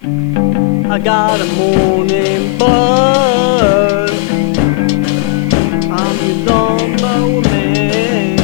I got a morning buzz. I'm your lawnmower man.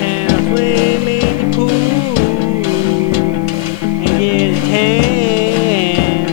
And I swim in the pool and get a tan.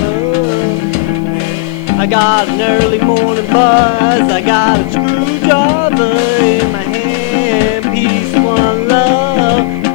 Oh, I got an early morning buzz. I got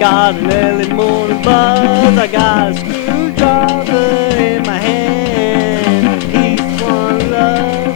Got an early morning buzz. I got a screwdriver in my hand. Peace, one love.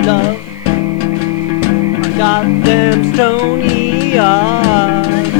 Love. I got them stony eyes.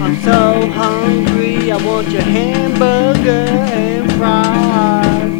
I'm so hungry. I want your hamburger and fries.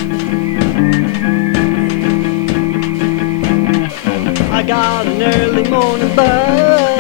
I got an early morning buzz.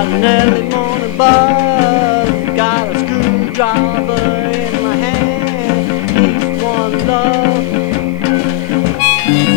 Got an early morning buzz. Got a screwdriver in my hand. Peace, one love.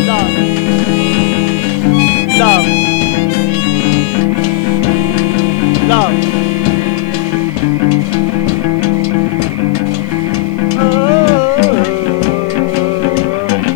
Love. Love. Love. Oh,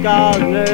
morning